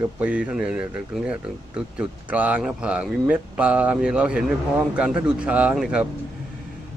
กับปีเท่านี้เนี่ยตรงนี้ตรงจุดกลางหน้าผากมีเม็ดตามีเราเห็นไปพร้อมกันถ้าดูช้างนี่ครับ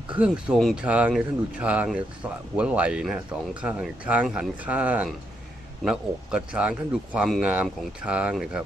เครื่องทรงช้างเนี่ยท่านดูช้างเนี่ยหัวไหล่นะสองข้างช้างหันข้างหน้าอกกับช้างท่านดูความงามของช้างนะครับ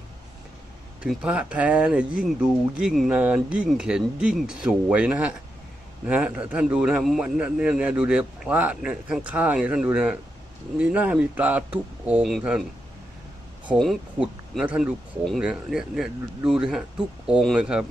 ถึงพระแท้เนี่ยยิ่งดูยิ่งนาน ยิ่งเห็นยิ่งสวยนะฮะนะฮะท่านดูนะมันนี่ยเนี่ยดูเดี๋ยวพระเนี่ยข้างๆเนี่ยท่านดูนะมีหน้ามีตาทุกองค์ท่าน ผงผุดนะท่านดูผงเนี่ยเนี่ยเนี่ยดูนะฮะทุกองค์เลยครับ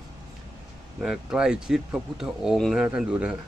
นะใกล้ชิดพระพุทธองค์นะฮะท่านดูนะฮะ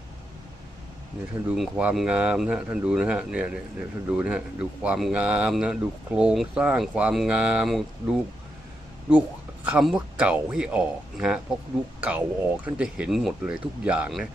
เนี่ยท่านดูความงามนะฮะท่านดูนะฮะเนี่ยเนี่ยท่านดูนะฮะดูความงามนะดูโครงสร้างความงามดูดูคำว่าเก่าให้ออกนะฮะเพราะดูเก่าออกท่านจะเห็นหมดเลยทุกอย่างนะ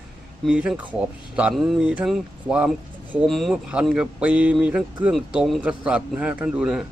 มีทั้งขอบสันมีทั้งความคมเมื่อพันกับปี มีทั้งเครื่องตรงกษัตริย์นะฮะท่านดูนะฮะ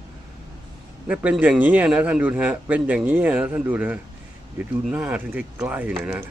นี่เป็นอย่างนี้นะท่านดูนะฮะเป็นอย่างนี้นะท่านดูนะ เดี๋ยวดูหน้าท่านใกล้ๆหน่อยนะ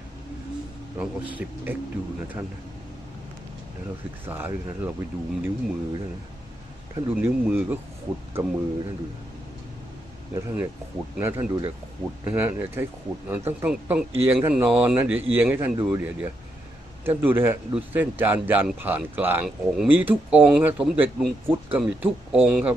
ลองเอาสิบเอ็กดูนะท่านนะแล้วเราศึกษาดูนะเราไปดูนิ้วมือท่านนะท่านดูนิ้วมือก็ขุดกับมือท่านดูแล้วท่านเนี่ยขุดนะ ท่านดูเนี่ยขุดนะฮะเนี่ยใช้ขุดนะต้องต้องต้องเอียงท่านนอนนะเดี๋ยวเอียงให้ท่านดูเดี๋ยวเดี๋ยวท่านดูนะฮะดูเส้นจานยันผ่านกลางองค์ มีทุกองค์ครับสมเด็จลุงพุทธก็มีทุกองค์ครับ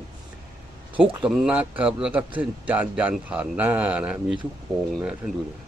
ทุกสำนักครับ แล้วก็เส้นจานยันผ่านหน้านะมีทุกองค์นะท่านดูนะ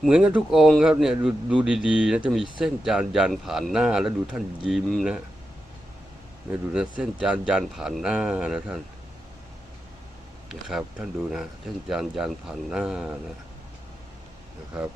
เหมือนกันทุกองค์ครับเนี่ยดูดูดีๆนะจะมีเส้นจานยันผ่านหน้า แล้วดูท่านยิ้มนะเนี่ยดูนะเส้นจานยันผ่านหน้านะท่านนะครับ ท่านดูนะ เส้นจานยันผ่านหน้านะนะครับ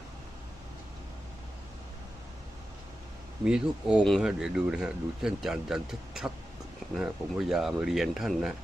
มีทุกองค์ฮะเดี๋ยวดูนะฮะดูเส้นจานยันชัดๆนะฮะผมพยายามเรียนท่านนะ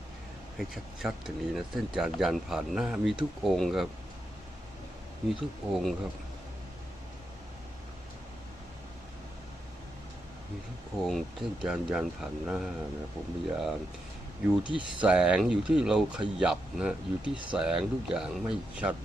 ให้ชัดๆอย่างนี้นะเส้นจานยันผ่านหน้ามีทุกองค์ครับ มีทุกองค์ครับ มีทุกองค์เส้นจานยันผ่านหน้านะผมพยายามอยู่ที่แสงอยู่ที่เราขยับนะอยู่ที่แสงทุกอย่างไม่ชัด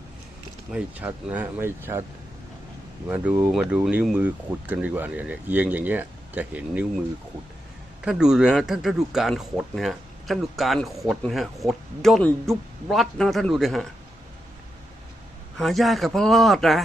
ไม่ชัดนะไม่ชัด มาดูมาดูนิ้วมือขุดกันดีกว่าเนี่ยเนี่ยเอียงอย่างเงี้ยจะเห็นนิ้วมือขุดท่าดูนะท่านท่าดูการขดนะฮะ ท่านดูการขดนะฮะ ขดย่นยุบรัดนะท่านดูนะฮะ หายากกับพระรอดนะ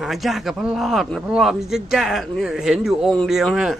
หายากกับพระรอดนะพระรอดมีแย่ๆเนี่ยเห็นอยู่องค์เดียวนะฮะ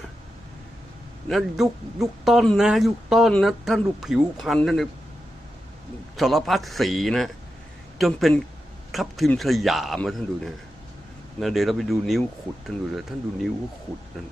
นะยุคยุคต้นนะ ยุคต้นนะท่านดูผิวพรรณท่านดูสารพัดสีนะจนเป็นทับทิมสยามมาท่านดูนะนะเดี๋ยวเราไปดูนิ้วขุดท่านดูเลยท่านดูนิ้วขุดนั่น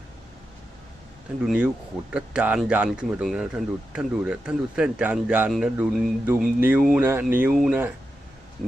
ท่านดูนิ้วขุดแล้วจานยันขึ้นมาตรงนั้นท่านดูท่านดูเลยท่านดูเส้นจานยันนะดูดูนิ้วนะ นิ้วนะ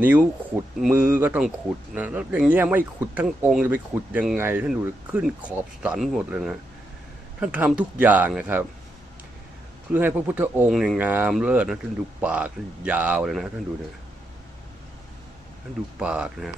นิ้วขุดมือก็ต้องขุดนะแล้วอย่างเงี้ยไม่ขุดทั้งองค์จะไปขุดยังไง ท่านดูขึ้นขอบสันหมดเลยนะท่านทำทุกอย่างนะครับ เพื่อให้พระพุทธองค์เนี่ยงามเลิศนะท่านดูปากยาวเลยนะท่านดูนะท่านดูปากนะ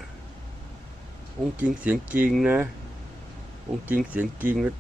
องค์จริงเสียงจริงนะ องค์จริงเสียงจริงนะ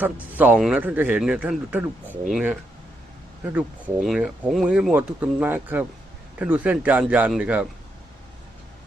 ท่านส่องนะท่านจะเห็นเนี่ยท่านท่านดูผงเนี่ยท่านดูผงเนี่ยผงเหมือนหมดทุกตำนักครับท่านดูเส้นจานยันนะครับ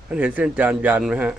ท่านเห็นเส้นจานยันไหมฮะ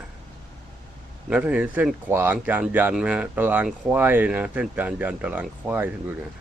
นะท่านเห็นเส้นขวางจานยันไหมฮะตารางควายนะเส้นจานยันตารางควายท่านดูนะ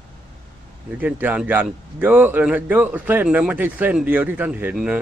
เนี่ยเส้นจานยัน เยอะเลยนะเยอะเส้นนะไม่ใช่เส้นเดียวที่ท่านเห็นนะ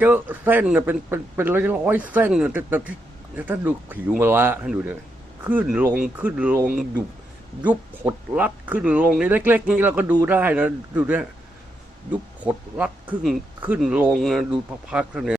เยอะเส้นนะเป็นเป็นเป็นร้อยร้อยเส้นนะแต่แต่ที่ท่านดูผิวมาละท่านดูเนี่ย ขึ้นลงขึ้นลงยุบยุบหดรัดขึ้นลงในเล็ก ๆ นี้เราก็ดูได้นะ ดูเนี่ยยุบหดรัดขึ้นขึ้นลงนะดูพักๆเท่านี้